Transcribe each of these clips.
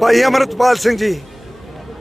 ਭਾਈ ਅਮਰਤਪਾਲ ਸਿੰਘ ਜੀ,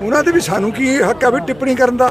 ਉਹਨਾਂ ਦੇ ਵੀ ਸਾਨੂੰ ਕੀ ਹੱਕ ਹੈ ਵੀ ਟਿੱਪਣੀ ਕਰਨ ਦਾ?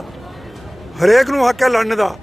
ਹਰੇਕ ਨੂੰ ਹੱਕ ਹੈ ਲੜਨ ਦਾ।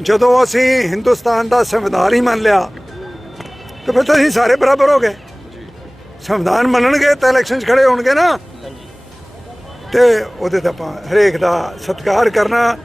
ਜਦੋਂ ਅਸੀਂ ਹਿੰਦੁਸਤਾਨ ਦਾ ਸੰਵਿਧਾਨ ਹੀ ਮੰਨ ਲਿਆ, ਤਾਂ ਫਿਰ ਤਾਂ ਅਸੀਂ ਸਾਰੇ ਬਰਾਬਰ ਹੋ ਗਏ। ਸੰਵਿਧਾਨ ਮੰਨਣਗੇ ਤਾਂ ਇਲੈਕਸ਼ਨ 'ਚ ਖੜੇ ਹੋਣਗੇ ਨਾ। ਤੇ ਉਹਦੇ ਤੇ ਆਪਾਂ ਹਰੇਕ ਦਾ ਸਤਿਕਾਰ ਕਰਨਾ।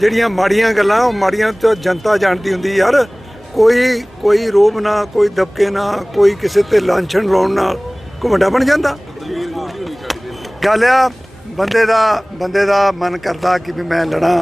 ਜਿਹੜੀਆਂ ਮਾੜੀਆਂ ਗੱਲਾਂ, ਉਹ ਮਾੜੀਆਂ ਤੋਂ ਜਨਤਾ ਜਾਣਦੀ ਹੁੰਦੀ ਯਾਰ। ਕੋਈ ਕੋਈ ਰੋਬ ਨਾ, ਕੋਈ ਦਬਕੇ ਨਾ, ਕੋਈ ਕਿਸੇ ਤੇ ਲਾਂਛਣ ਲਾਉਣ ਨਾਲ ਕੋਈ ਬਣ ਜਾਂਦਾ। ਗੱਲ ਆ, ਬੰਦੇ ਦਾ ਬੰਦੇ ਦਾ ਮਨ ਕਰਦਾ ਕਿ ਵੀ ਮੈਂ ਲੜਾਂ,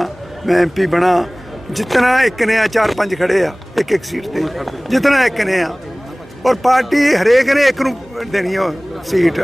ਮੈਂ ਐਮਪੀ ਬਣਾ। ਜਿਤਨਾ ਇੱਕ ਨੇ ਆ, ਚਾਰ ਪੰਜ ਖੜੇ ਆ, ਇੱਕ ਇੱਕ ਸੀਟ ਤੇ। ਜਿਤਨਾ ਇੱਕ ਨੇ ਆ। ਔਰ ਪਾਰਟੀ ਹਰੇਕ ਨੇ ਇੱਕ ਨੂੰ ਦੇਣੀ ਆ ਸੀਟ।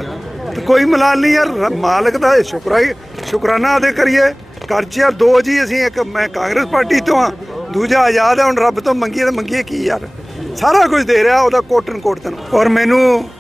ਤੇ ਕੋਈ ਮਲਾਲ ਨਹੀਂ ਯਾਰ ਮਾਲਕ ਦਾ ਸ਼ੁਕਰਾਈ ਸ਼ੁਕਰਾਨਾ ਅਦੇ ਕਰੀਏ। ਕਰਚ ਯਾਰ ਦੋ ਜੀ ਅਸੀਂ ਇੱਕ, ਮੈਂ ਕਾਂਗਰਸ ਪਾਰਟੀ ਤੋਂ ਆ। ਦੂਜਾ ਆਜ਼ਾਦ ਹੈ ਹੁਣ ਰੱਬ ਤੋਂ ਮੰਗੀਏ ਤਾਂ ਮੰਗੀਏ ਕੀ ਯਾਰ? ਸਾਰਾ ਕੁਝ ਦੇ ਰਿਹਾ ਉਹਦਾ ਕੋਟਨ ਕੋਟਨ ਔਰ ਮੈਨੂੰ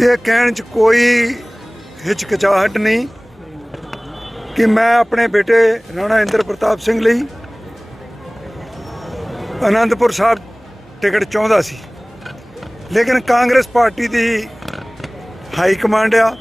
ਇਹ ਕਹਿਣ 'ਚ ਕੋਈ ਹਿਚਕਚਾਹਟ ਨਹੀਂ ਕਿ ਮੈਂ ਆਪਣੇ ਬੇਟੇ ਰਾਣਾ ਇੰਦਰ ਪ੍ਰਤਾਪ ਸਿੰਘ ਲਈ ਅਨੰਦਪੁਰ ਸਾਹਿਬ ਟਿਕਟ ਚਾਹੁੰਦਾ ਸੀ ਲੇਕਿਨ ਕਾਂਗਰਸ ਪਾਰਟੀ ਦੀ ਹਾਈ ਕਮਾਂਡ ਆ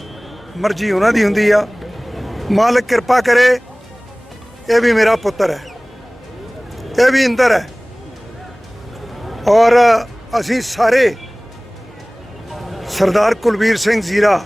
ਮਰਜ਼ੀ ਉਹਨਾਂ ਦੀ ਹੁੰਦੀ ਆ ਮਾਲਕ ਕਿਰਪਾ ਕਰੇ ਇਹ ਵੀ ਮੇਰਾ ਪੁੱਤਰ ਹੈ ਇਹ ਵੀ ਇੰਦਰ ਹੈ ਔਰ ਅਸੀਂ ਸਾਰੇ ਸਰਦਾਰ ਕੁਲਵੀਰ ਸਿੰਘ ਜ਼ੀਰਾ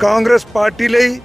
ਕਾਂਗਰਸ ਪਾਰਟੀ ਲਈ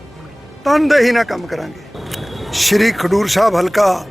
ਤਨਦੇਹੀ ਨਾਲ ਕੰਮ ਕਰਾਂਗੇ। ਸ਼੍ਰੀ ਖਡੂਰ ਸਾਹਿਬ ਹਲਕਾ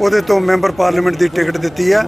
ਉਹਦੇ ਤੋਂ ਮੈਂਬਰ ਪਾਰਲੀਮੈਂਟ ਦੀ ਟਿਕਟ ਦਿੱਤੀ ਹੈ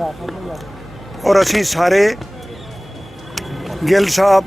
ਔਰ ਅਸੀਂ ਸਾਰੇ ਗਿੱਲ ਸਾਹਿਬ,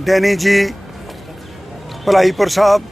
ਡੈਨੀ ਜੀ, ਭਲਾਈਪੁਰ ਸਾਹਿਬ,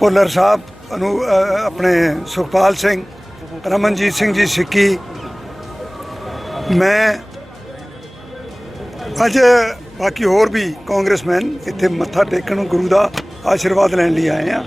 ਭੁੱਲਰ ਸਾਹਿਬ, ਅਨੂ ਆਪਣੇ ਸੁਖਪਾਲ ਸਿੰਘ, ਰਮਨਜੀਤ ਸਿੰਘ ਜੀ ਸਿੱਕੀ, ਮੈਂ ਅੱਜ ਬਾਕੀ ਹੋਰ ਵੀ ਕਾਂਗਰਸਮੈਨ ਇੱਥੇ ਮੱਥਾ ਟੇਕਣ ਨੂੰ ਗੁਰੂ ਦਾ ਆਸ਼ੀਰਵਾਦ ਲੈਣ ਲਈ ਆਏ ਆ।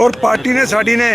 ਔਰ ਪਾਰਟੀ ਨੇ ਸਾਡੀ ਨੇ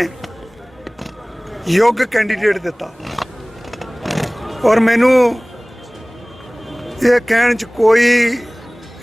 ਯੋਗ ਕੈਂਡੀਡੇਟ ਦਿੱਤਾ। ਔਰ ਮੈਨੂੰ ਇਹ ਕਹਿਣ 'ਚ ਕੋਈ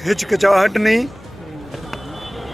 ਹਿਚਕਚਾਹਟ ਨਹੀਂ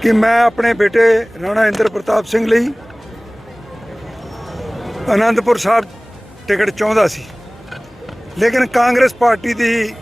ਕਿ ਮੈਂ ਆਪਣੇ ਬੇਟੇ ਰਾਣਾ ਇੰਦਰ ਪ੍ਰਤਾਪ ਸਿੰਘ ਲਈ ਅਨੰਦਪੁਰ ਸਾਹਿਬ ਟਿਕਟ ਚਾਹੁੰਦਾ ਸੀ। ਲੇਕਿਨ ਕਾਂਗਰਸ ਪਾਰਟੀ ਦੀ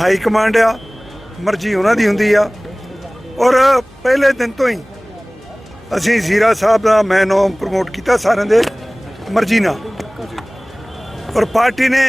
ਹਾਈ ਕਮਾਂਡ ਆ, ਮਰਜ਼ੀ ਉਹਨਾਂ ਦੀ ਹੁੰਦੀ ਆ। ਔਰ ਪਹਿਲੇ ਦਿਨ ਤੋਂ ਹੀ ਅਸੀਂ ਜ਼ੀਰਾ ਸਾਹਿਬ ਦਾ ਮੈਂ ਨਾਮ ਪ੍ਰਮੋਟ ਕੀਤਾ ਸਾਰਿਆਂ ਦੇ, ਮਰਜ਼ੀ ਨਾਲ। ਔਰ ਪਾਰਟੀ ਨੇ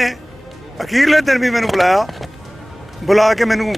ਅਖੀਰਲੇ ਦਿਨ ਵੀ ਮੈਨੂੰ ਬੁਲਾਇਆ, ਬੁਲਾ ਕੇ ਮੈਨੂੰ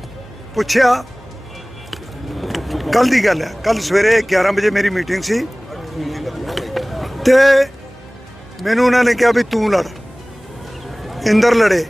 ਪੁੱਛਿਆ ਕੱਲ ਦੀ ਗੱਲ ਹੈ ਕੱਲ ਸਵੇਰੇ 11 ਵਜੇ ਮੇਰੀ ਮੀਟਿੰਗ ਸੀ। ਤੇ ਮੈਨੂੰ ਉਹਨਾਂ ਨੇ ਕਿਹਾ ਵੀ ਤੂੰ ਲੜ, ਇੰਦਰ ਲੜੇ।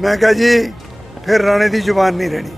ਮੈਂ ਕਿਹਾ ਜੀ ਫਿਰ ਰਾਣੇ ਦੀ ਜ਼ੁਬਾਨ ਨਹੀਂ ਰਹਿਣੀ।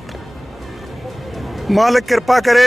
ਮਾਲਕ ਕਿਰਪਾ ਕਰੇ,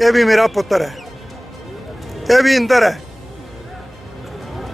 ਇਹ ਵੀ ਮੇਰਾ ਪੁੱਤਰ ਹੈ, ਇਹ ਵੀ ਇੰਦਰ ਹੈ।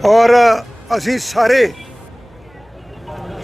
ਔਰ ਅਸੀਂ ਸਾਰੇ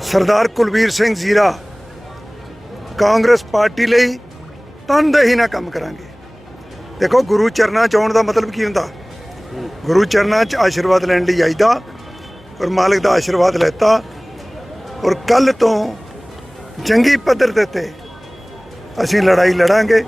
ਸਰਦਾਰ ਕੁਲਵੀਰ ਸਿੰਘ ਜ਼ੀਰਾ ਕਾਂਗਰਸ ਪਾਰਟੀ ਲਈ ਤਨਦੇਹੀ ਨਾਲ ਕੰਮ ਕਰਾਂਗੇ। ਦੇਖੋ, ਗੁਰੂ ਚਰਨਾਂ ਚ ਆਉਣ ਦਾ ਮਤਲਬ ਕੀ ਹੁੰਦਾ? ਗੁਰੂ ਚਰਨਾਂ ਚ ਆਸ਼ੀਰਵਾਦ ਲੈਣ ਲਈ ਆਈਦਾ ਔਰ ਮਾਲਕ ਦਾ ਆਸ਼ੀਰਵਾਦ ਲੈਤਾ ਔਰ ਕੱਲ ਤੋਂ ਜੰਗੀ ਪੱਧਰ ਦੇ ਉੱਤੇ ਅਸੀਂ ਲੜਾਈ ਲੜਾਂਗੇ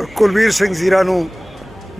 ਔਰ ਕੁਲਵੀਰ ਸਿੰਘ ਜ਼ੀਰਾ ਨੂੰ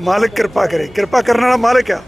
ਮਾਲਕ ਕਿਰਪਾ ਕਰੇ। ਕਿਰਪਾ ਕਰਨ ਵਾਲਾ ਮਾਲਕ ਆ।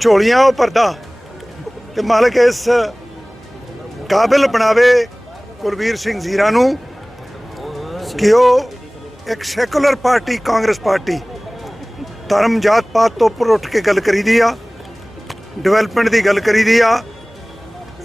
ਝੋਲੀਆਂ ਉਹ ਪਰਦਾ ਤੇ ਮਾਲਕ ਇਸ ਕਾਬਿਲ ਬਣਾਵੇ ਕੁਲਵੀਰ ਸਿੰਘ ਜ਼ੀਰਾ ਨੂੰ ਕਿ ਉਹ ਇੱਕ ਸੈਕੂਲਰ ਪਾਰਟੀ, ਕਾਂਗਰਸ ਪਾਰਟੀ ਧਰਮ ਜਾਤ ਪਾਤ ਤੋਂ ਉੱਪਰ ਉੱਠ ਕੇ ਗੱਲ ਕਰੀਦੀ ਆ, ਡਿਵੈਲਪਮੈਂਟ ਦੀ ਗੱਲ ਕਰੀਦੀ ਆ।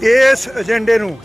ਇਸ ਏਜੰਡੇ ਨੂੰ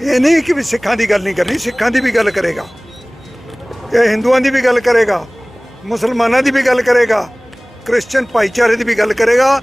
ਇਹ ਨਹੀਂ ਕਿ ਵੀ ਸਿੱਖਾਂ ਦੀ ਗੱਲ ਨਹੀਂ ਕਰਨੀ, ਸਿੱਖਾਂ ਦੀ ਵੀ ਗੱਲ ਕਰੇਗਾ। ਇਹ ਹਿੰਦੂਆਂ ਦੀ ਵੀ ਗੱਲ ਕਰੇਗਾ, ਮੁਸਲਮਾਨਾਂ ਦੀ ਵੀ ਗੱਲ ਕਰੇਗਾ ਕ੍ਰਿਸਚੀਅਨ ਭਾਈਚਾਰੇ ਦੀ ਵੀ ਗੱਲ ਕਰੇਗਾ,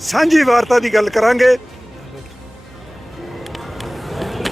ਸਾਂਝੀ ਵਾਰਤਾ ਦੀ ਗੱਲ ਕਰਾਂਗੇ।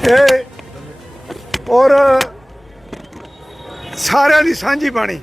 ਇਹ ਔਰ ਸਾਰਿਆਂ ਦੀ ਸਾਂਝੀ ਬਾਣੀ।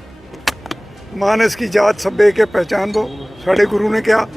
ਮਾਨਸ ਕੀ ਜਾਤ ਸਭੇ ਕੇ ਪਹਿਚਾਨ ਦੋ, ਸਾਡੇ ਗੁਰੂ ਨੇ ਕਿਹਾ।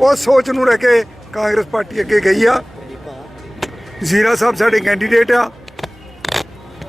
ਉਹ ਸੋਚ ਨੂੰ ਲੈ ਕੇ ਕਾਂਗਰਸ ਪਾਰਟੀ ਅੱਗੇ ਗਈ ਆ। ਜ਼ੀਰਾ ਸਾਹਿਬ ਸਾਡੇ ਕੈਂਡੀਡੇਟ ਆ।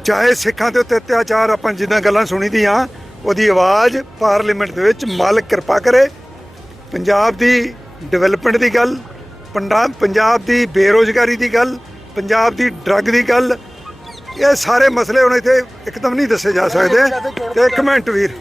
ਚਾਹੇ ਸਿੱਖਾਂ ਦੇ ਉੱਤੇ ਅਤਿਆਚਾਰ ਆਪਾਂ ਜਿੱਦਾਂ ਗੱਲਾਂ ਸੁਣੀ ਦੀਆਂ ਉਹਦੀ ਆਵਾਜ਼ ਪਾਰਲੀਮੈਂਟ ਦੇ ਵਿੱਚ ਮਾਲਕ ਕਿਰਪਾ ਕਰੇ। ਪੰਜਾਬ ਦੀ ਡਿਵੈਲਪਮੈਂਟ ਦੀ ਗੱਲ ਪੰਜਾਬ ਪੰਜਾਬ ਦੀ ਬੇਰੋਜ਼ਗਾਰੀ ਦੀ ਗੱਲ, ਪੰਜਾਬ ਦੀ ਡਰੱਗ ਦੀ ਗੱਲ, ਇਹ ਸਾਰੇ ਮਸਲੇ ਹੁਣ ਇੱਥੇ ਇੱਕਦਮ ਨਹੀਂ ਦੱਸੇ ਜਾ ਸਕਦੇ। ਤੇ ਇੱਕ ਮਿੰਟ ਵੀਰ,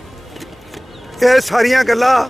ਇਹ ਸਾਰੀਆਂ ਗੱਲਾਂ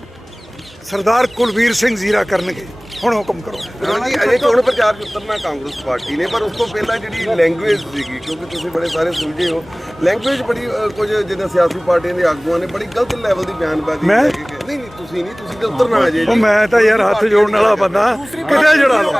ਸਰਦਾਰ ਕੁਲਵੀਰ ਸਿੰਘ ਜ਼ੀਰਾ ਕਰਨਗੇ। ਹੁਣ ਹੁਕਮ ਕਰੋ। ਰਾਣਾ ਜੀ ਅਜੇ ਚੋਣ ਪ੍ਰਚਾਰ 'ਚ ਉਤਰਨਾ ਕਾਂਗਰਸ ਪਾਰਟੀ ਨੇ ਪਰ ਉਸ ਤੋਂ ਪਹਿਲਾਂ ਜਿਹੜੀ ਲੈਂਗੁਏਜ ਸੀਗੀ ਕਿਉਂਕਿ ਤੁਸੀਂ ਬੜੇ ਸਾਰੇ ਸੁਲਝੇ ਹੋ ਲੈਂਗੁਏਜ ਬੜੀ ਕੁਝ ਜਿਹਨਾਂ ਸਿਆਸੀ ਪਾਰਟੀਆਂ ਦੇ ਆਗੂਆਂ ਨੇ ਬੜੀ ਗਲਤ ਲੈਵਲ ਦੀ ਬਿਆਨਬਾਜ਼ੀ। ਨਹੀਂ ਨਹੀਂ ਤੁਸੀਂ ਨਹੀਂ ਤੁਸੀਂ ਤਾਂ ਉਤਰਨਾ ਅਜੇ ਉਹ ਮੈਂ ਤਾਂ ਯਾਰ ਹੱਥ ਜੋੜਨ ਵਾਲਾ ਬੰਦਾ ਕਿਤੇ ਜੜਾ ਲਓ?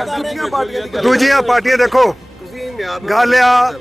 ਦੂਜੀਆਂ ਪਾਰਟੀਆਂ ਦੇਖੋ। ਤੁਸੀਂ ਮਿਆਰ ਨਾਲ ਗੱਲ ਆ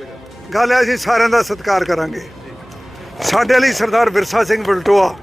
ਗੱਲ ਆ ਅਸੀਂ ਸਾਰਿਆਂ ਦਾ ਸਤਿਕਾਰ ਕਰਾਂਗੇ। ਸਾਡੇ ਲਈ ਸਰਦਾਰ ਵਿਰਸਾ ਸਿੰਘ ਬਲਟੋਆ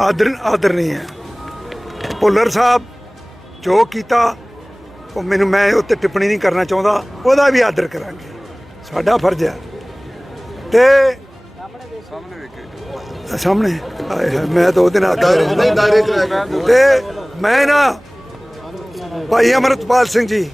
ਆਦਰ ਆਦਰਨੀ ਹੈ। ਭੁੱਲਰ ਸਾਹਿਬ ਜੋ ਕੀਤਾ ਉਹ ਮੈਨੂੰ ਮੈਂ ਉੱਤੇ ਟਿੱਪਣੀ ਨਹੀਂ ਕਰਨਾ ਚਾਹੁੰਦਾ ਉਹਦਾ ਵੀ ਆਦਰ ਕਰਾਂਗੇ। ਸਾਡਾ ਫਰਜ਼ ਹੈ। ਤੇ ਸਾਹਮਣੇ ਆਏ ਹਾਏ, ਮੈਂ ਤਾਂ ਉਹਦੇ ਨਾਲ ਤੇ ਮੈਂ ਨਾ ਭਾਈ ਅਮਰਤਪਾਲ ਸਿੰਘ ਜੀ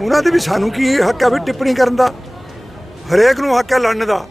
ਉਹਨਾਂ ਦੇ ਵੀ ਸਾਨੂੰ ਕੀ ਹੱਕ ਹੈ ਵੀ ਟਿੱਪਣੀ ਕਰਨ ਦਾ? ਹਰੇਕ ਨੂੰ ਹੱਕ ਹੈ ਲੜਨ ਦਾ।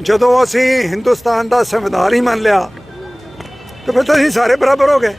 ਜਦੋਂ ਅਸੀਂ ਹਿੰਦੁਸਤਾਨ ਦਾ ਸੰਵਿਧਾਨ ਹੀ ਮੰਨ ਲਿਆ ਤੇ ਫਿਰ ਤਾਂ ਅਸੀਂ ਸਾਰੇ ਬਰਾਬਰ ਹੋ ਗਏ।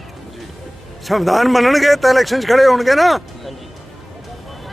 ਸੰਵਿਧਾਨ ਮੰਨਣਗੇ ਤਾਂ ਇਲੈਕਸ਼ਨ 'ਚ ਖੜੇ ਹੋਣਗੇ ਨਾ।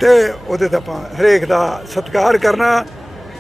ਤੇ ਉਹਦੇ ਤਾਂ ਆਪਾਂ ਹਰੇਕ ਦਾ ਸਤਿਕਾਰ ਕਰਨਾ।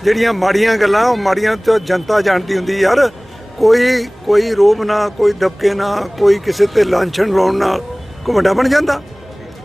ਜਿਹੜੀਆਂ ਮਾੜੀਆਂ ਗੱਲਾਂ ਉਹ ਮਾੜੀਆਂ ਤੋਂ ਜਨਤਾ ਜਾਣਦੀ ਹੁੰਦੀ ਯਾਰ। ਕੋਈ ਕੋਈ ਰੋਬ ਨਾ ਕੋਈ ਦਬਕੇ ਨਾ ਕੋਈ ਕਿਸੇ ਤੇ ਲਾਂਛਣ ਲਾਉਣ ਨਾਲ ਵੱਡਾ ਬਣ ਜਾਂਦਾ।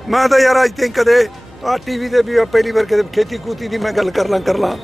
ਮੈਂ ਤਾਂ ਯਾਰ ਅੱਜ ਤੱਕ ਕਦੇ ਆ ਟੀਵੀ ਤੇ ਵੀ ਪਹਿਲੀ ਵਾਰ ਕਦੇ ਖੇਤੀ ਕੂਤੀ ਦੀ ਮੈਂ ਗੱਲ ਕਰ ਲਾਂ ਕਰ ਲਾਂ।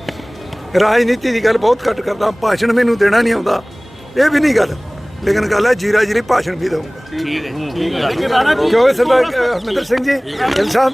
ਰਾਜਨੀਤੀ ਦੀ ਗੱਲ ਬਹੁਤ ਘੱਟ ਕਰਦਾ ਭਾਸ਼ਣ ਮੈਨੂੰ ਦੇਣਾ ਨਹੀਂ ਆਉਂਦਾ। ਇਹ ਵੀ ਨਹੀਂ ਗੱਲ। ਲੇਕਿਨ ਗੱਲ ਹੈ ਜੀਰਾ ਜੀਰੀ ਭਾਸ਼ਣ ਵੀ ਦਊਂਗਾ। ਕਿਉਂਕਿ ਸਰਦਾਰ ਅ, ਹਰਮਿੰਦਰ ਸਿੰਘ ਜੀ ਗਿੱਲ ਸਾਹਿਬ?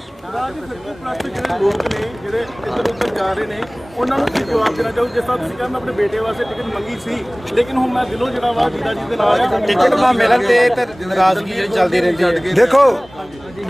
ਜਿਹੜੇ ਲੋਕ ਨੇ ਜਿਹੜੇ ਇੱਧਰ ਉੱਧਰ ਜਾ ਰਹੇ ਨੇ ਉਹਨਾਂ ਨੂੰ ਕੀ ਜਵਾਬ ਦੇਣਾ ਚਾਹੋ। ਜਿਸ ਤਰ੍ਹਾਂ ਤੁਸੀਂ ਕਿਹਾ ਮੈਂ ਆਪਣੇ ਬੇਟੇ ਵਾਸਤੇ ਟਿਕਟ ਮੰਗੀ ਸੀ ਲੇਕਿਨ ਹੁਣ ਮੈਂ ਦਿਲੋਂ ਜਿਹੜਾ ਵਾ ਜੀਦਾ ਜੀ ਦੇ ਨਾਲ ਆ ਟਿਕਟ ਨਾ ਮਿਲਣ ਤੇ ਤੇ ਨਾਰਾਜ਼ਗੀ ਚੱਲਦੀ ਰਹਿੰਦੀ ਹੈ। ਦੇਖੋ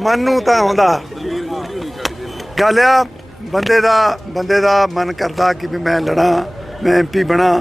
ਮਨ ਨੂੰ ਤਾਂ ਆਉਂਦਾ। ਗੱਲ ਆ ਬੰਦੇ ਦਾ ਬੰਦੇ ਦਾ ਮਨ ਕਰਦਾ ਕਿ ਵੀ ਮੈਂ ਲੜਾਂ ਮੈਂ ਐਮਪੀ ਬਣਾ।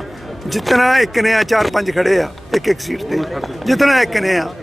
ਜਿਤਨਾ ਇੱਕ ਨੇ ਆ, ਚਾਰ ਪੰਜ ਖੜੇ ਆ, ਇੱਕ ਇੱਕ ਸੀਟ ਤੇ। ਜਿਤਨਾ ਇੱਕ ਨੇ ਆ।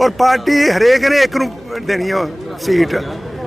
ਔਰ ਪਾਰਟੀ ਹਰੇਕ ਨੇ ਇੱਕ ਨੂੰ ਦੇਣੀ ਆ ਸੀਟ।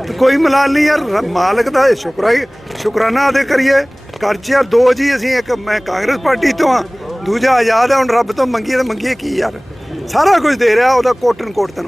ਤੇ ਕੋਈ ਮਲਾਲ ਨਹੀਂ ਯਾਰ ਮਾਲਕ ਦਾ ਇਹ ਸ਼ੁਕਰਾਈ ਸ਼ੁਕਰਾਨਾ ਅਦੇ ਕਰੀਏ। ਕਰ ਚ ਯਾਰ ਦੋ ਜੀ ਅਸੀਂ, ਇੱਕ ਮੈਂ ਕਾਂਗਰਸ ਪਾਰਟੀ ਤੋਂ ਆ, ਦੂਜਾ ਆਜ਼ਾਦ ਆ, ਹੁਣ ਰੱਬ ਤੋਂ ਮੰਗੀਏ ਤਾਂ ਮੰਗੀਏ ਕੀ ਯਾਰ। ਸਾਰਾ ਕੁਝ ਦੇ ਰਿਹਾ ਉਹਦਾ ਕੋਟਨ ਕੋਟ ਤਨ